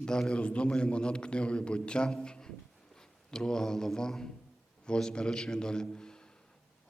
Далі роздумуємо над книгою буття, друга глава, восьме речення далі.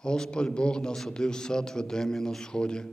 Господь Бог насадив сад в Едемі на сході,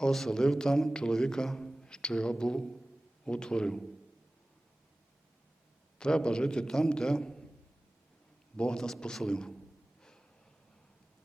оселив там чоловіка, що його був утворив. Треба жити там, де Бог нас поселив.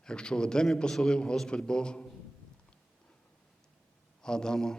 Якщо в Едемі поселив Господь Бог Адама,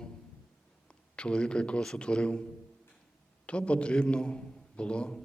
чоловіка, якого сотворив, то потрібно було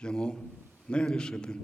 йому не грішити.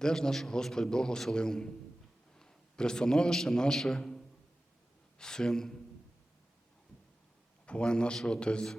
Де ж наш Господь Бог оселив? Пристановище наше син, повинен наш Отець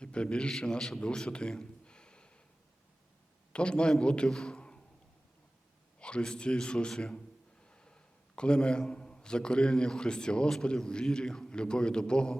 і прибіжище наше Дух Святий. Тож має бути в Христі Ісусі, коли ми закорінені в Христі Господі, в вірі, в любові до Бога,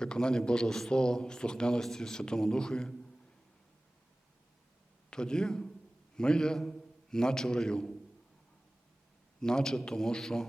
виконанні Божого Слова, слухняності Святому Духові, тоді ми є наче в раю, наче тому, що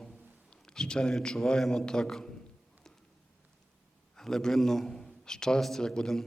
ще не відчуваємо так глибинно щастя, як будемо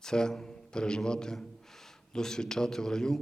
це переживати, досвідчати в раю.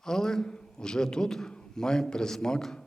Але вже тут маємо пересмак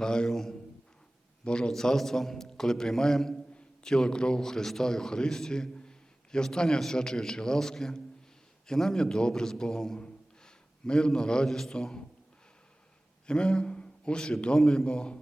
раю Божого Царства, коли приймаємо тіло кров Христа Євхаристії і останньої освячуючої ласки, і нам є добре з Богом, мирно, радісно, і ми усвідомлюємо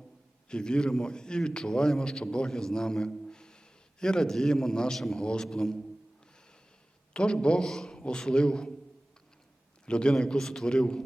і віримо, і відчуваємо, що Бог є з нами, і радіємо нашим Господом. Тож Бог оселив людину, яку сотворив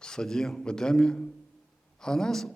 в саді в Едемі, а нас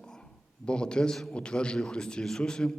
Бог Отець утверджує в Христі Ісусі,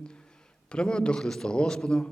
приводить до Христа Господа,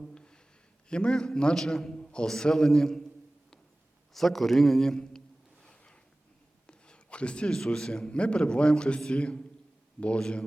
і ми, наче оселені, закорінені в Христі Ісусі. Ми перебуваємо в Христі Бозі,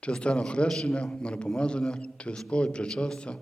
через тайне хрещення, миропомазання, через сповідь причастя.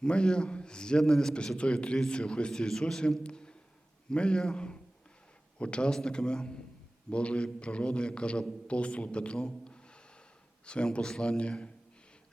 Ми є з'єднані з Пресвятою Трійцею в Христі Ісусі, ми є учасниками Божої природи, як каже апостол Петро в своєму посланні.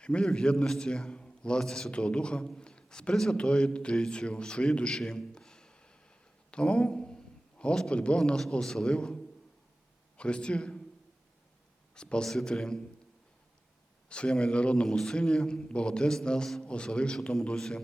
І ми в єдності власті Святого Духа з Пресвятою Трійцею в своїй душі. Тому Господь Бог нас оселив в Христі Спасителі. В своєму народному сині Бог Отець нас оселив в Святому Дусі.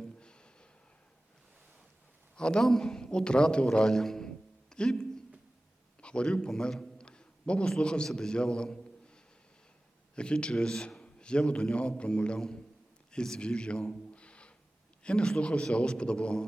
Адам утратив рай і хворів, помер, бо послухався диявола, який через Єву до нього промовляв і звів його, і не слухався Господа Бога.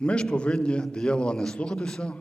Ми ж повинні диявола не слухатися,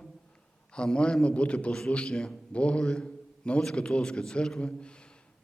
а маємо бути послушні Богові, науці католицької церкви,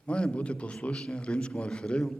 маємо бути послушні Римському архірею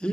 і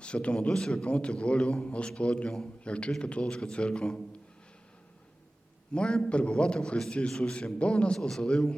в Святому Дусі виконувати волю Господню, як вчить католицька церква. Маємо перебувати в Христі Ісусі, Бог нас оселив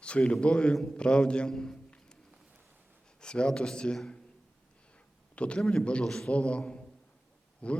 в своїй любові, правді, святості, дотриманні Божого Слова в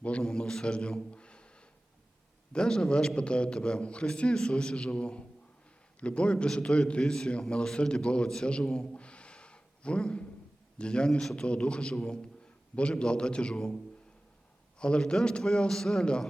Божому милосердю. Де живеш, питаю тебе, в Христі Ісусі живу, любові Пресвятої Трійці, в милосерді Бога Отця живу, в діянні Святого Духа живу, Божій благодаті живу. Але ж де ж твоя оселя?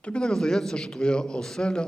Тобі так здається, що твоя оселя,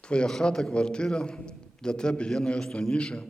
твоя хата, квартира для тебе є найосновніше,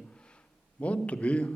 бо тобі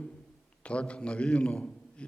так навіяно, і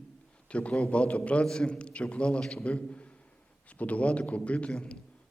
ти вклав багато праці, чи вклала, щоб збудувати, купити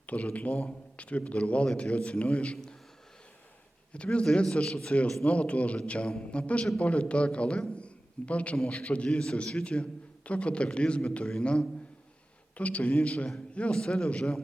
то житло, чи тобі подарували, ти його цінуєш. І тобі здається, що це є основа твого життя. На перший погляд так, але бачимо, що діється у світі, то катаклізми, то війна, то що інше, і оселя вже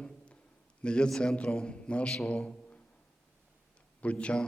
не є центром нашого буття.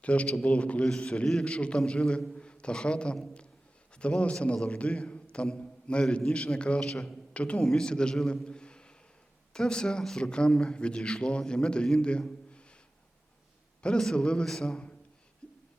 Те, що було колись в селі, якщо ж там жили, та хата, здавалося назавжди, там найрідніше, найкраще, чи в тому місці, де жили. Те все з роками відійшло, і ми де-інде переселилися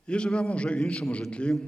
і живемо вже в іншому житлі.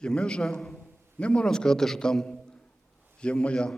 І ми вже не можемо сказати, що там є моя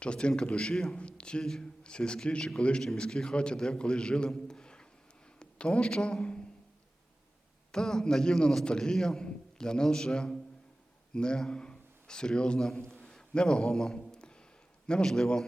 частинка душі в тій сільській чи колишній міській хаті, де колись жили. Тому що та наївна ностальгія для нас вже не серйозна, невагома, неважлива.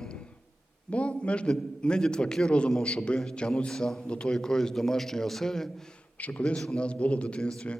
Бо ми ж не, дітваки розуму, щоб тягнутися до тої якоїсь домашньої оселі, що колись у нас було в дитинстві.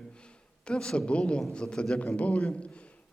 Те все було, за це дякуємо Богові.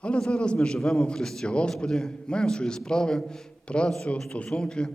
Але зараз ми живемо в Христі Господі, маємо свої справи, працю, стосунки.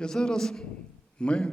І зараз ми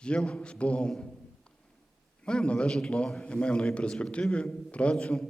є з Богом. Маємо нове житло і маємо нові перспективи, працю,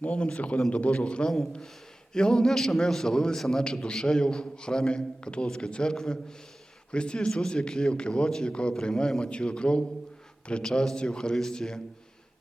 молимося, ходимо до Божого храму. І головне, що ми оселилися, наче душею в храмі католицької церкви, в Христі Ісусі, який є в Кивоті, якого приймаємо тіло кров, причасті Євхаристії.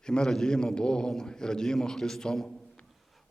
І ми радіємо Богом і радіємо Христом,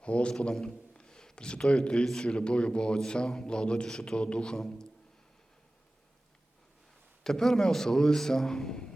Господом, Пресвятою Трійцею, любов'ю Бога Отця, благодаті Святого Духа. Тепер ми оселилися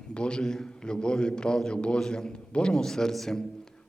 Божій любові правді в Бозі, Божому серці.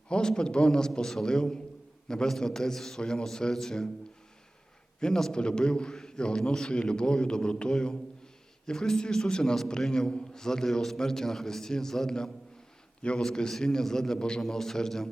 Господь Бог нас поселив, Небесний Отець в своєму серці. Він нас полюбив і огорнув своєю любов'ю, добротою. І в Христі Ісусі нас прийняв задля Його смерті на Христі, задля Його Воскресіння, задля Божого милосердя.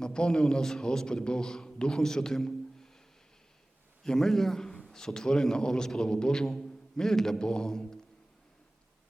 Наповнив нас Господь Бог Духом Святим. І ми є сотворені на образ подобу Божу, ми є для Бога.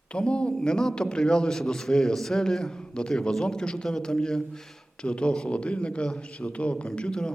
Тому не надто прив'язуйся до своєї оселі, до тих вазонків, що у тебе там є, чи до того холодильника, чи до того комп'ютера,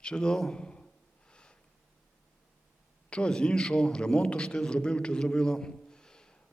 чи до чогось іншого, ремонту що ти зробив чи зробила.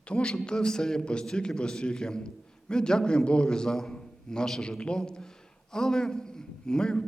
Тому що це все є постійки, постійки. Ми дякуємо Богові за наше житло, але ми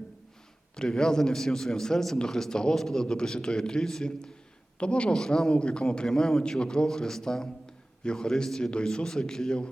прив'язані всім своїм серцем до Христа Господа, до Пресвятої Трійці, до Божого храму, в якому приймаємо тіло кров Христа в Євхаристії до Ісуса, який в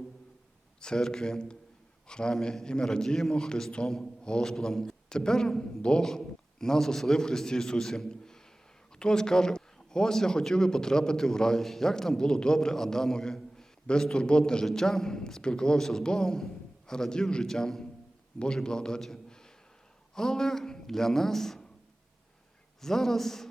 церкві, в храмі, і ми радіємо Христом Господом. Тепер Бог нас оселив в Христі Ісусі. Хтось каже, ось я хотів би потрапити в рай, як там було добре Адамові. Безтурботне життя, спілкувався з Богом, радів життям Божій благодаті. Але для нас зараз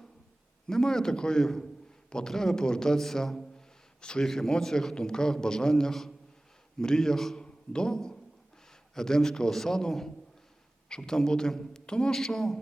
немає такої потреби повертатися в своїх емоціях, думках, бажаннях, мріях до Едемського саду, щоб там бути. Тому що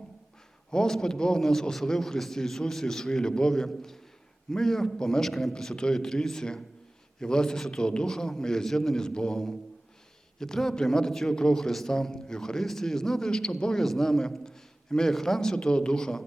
Господь Бог нас оселив в Христі Ісусі в своїй любові. Ми є помешканням Пресвятої Трійці і власті Святого Духа, ми є з'єднані з Богом. І треба приймати тіло кров Христа в Євхаристії і знати, що Бог є з нами, і ми є храм Святого Духа,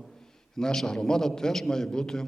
і наша громада теж має бути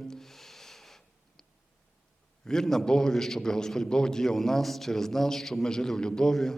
вірна Богові, щоб Господь Бог діяв у нас через нас, щоб ми жили в любові,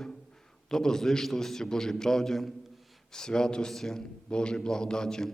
доброзичливості, в Божій правді, в святості, Божій благодаті,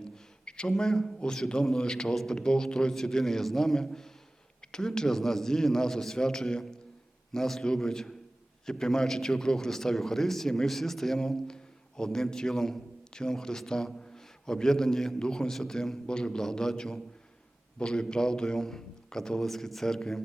щоб ми усвідомили, що Господь Бог Тройці єдиний є з нами, що Він через нас діє, нас освячує, нас любить. І приймаючи тіло кров Христа в Євхаристії, ми всі стаємо одним тілом, тілом Христа, об'єднані Духом Святим, Божою благодаттю, Божою правдою в католицькій церкві.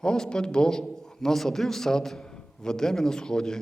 Господь Бог насадив сад в Едемі на сході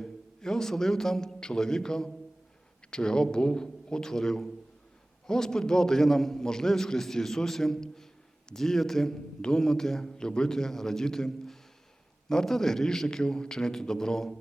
і оселив там чоловіка, що його був утворив. Господь Бог дає нам можливість в Христі Ісусі діяти, думати, любити, радіти навертати грішників, чинити добро.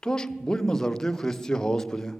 Тож будьмо завжди в Христі Господі.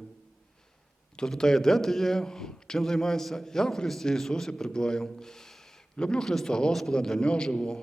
Хтось питає, де ти є, чим займаєшся? Я в Христі Ісусі перебуваю. Люблю Христа Господа, для Нього живу.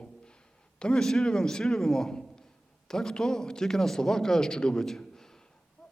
Та ми всі любимо, всі любимо. Так хто тільки на слова каже, що любить.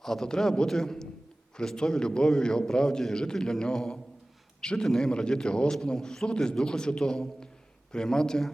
А то треба бути в Христовій любові, Його правді, і жити для Нього, жити ним, радіти Господом, слухатись Духа Святого, приймати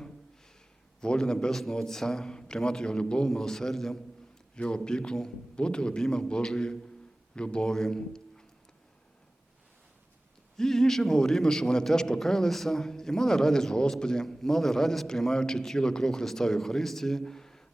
волю Небесного Отця, приймати Його любов, милосердя, Його опіку, бути в обіймах Божої любові. І іншим говоримо, що вони теж покаялися і мали радість в Господі, мали радість, приймаючи тіло кров Христа в Євхаристії,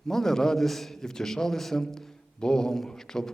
мали радість і втішалися Богом, щоб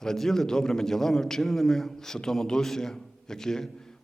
раділи добрими ділами, вчиненими в Святому Дусі, які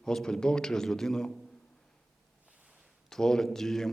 Господь Бог через людину творить діє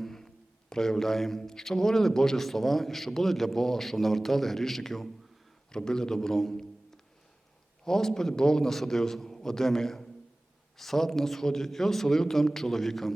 проявляємо, щоб говорили Божі слова і щоб були для Бога, щоб навертали грішників, робили добро. Господь Бог насадив Одемі сад на сході і оселив там чоловіка.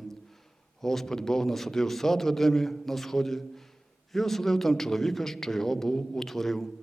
Господь Бог насадив сад в Едемі на сході і оселив там чоловіка, що його був утворив.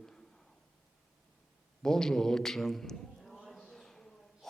Боже Отче,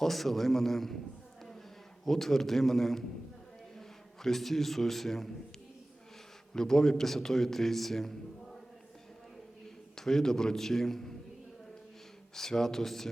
осели мене, утверди мене в Христі Ісусі, любові Пресвятої Трійці, Твоїй доброті, святості,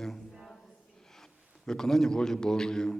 виконанні волі Божої.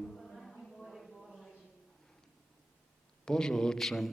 Боже Отче,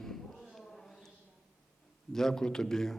дякую Тобі,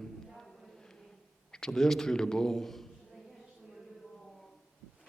що даєш Твою любов,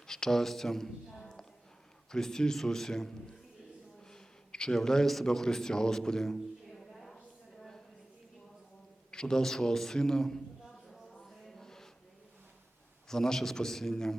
щастя Христі Ісусі, що являє себе в Христі Господі, що дав свого Сина за наше спасіння,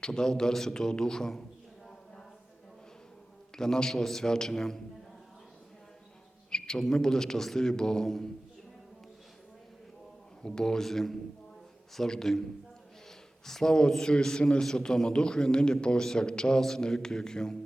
що дав дар Святого Духа для нашого освячення, щоб ми були щасливі Богом у Бозі завжди. Слава Отцю і Сину і Святому Духу, і нині повсякчас, і на віки віків.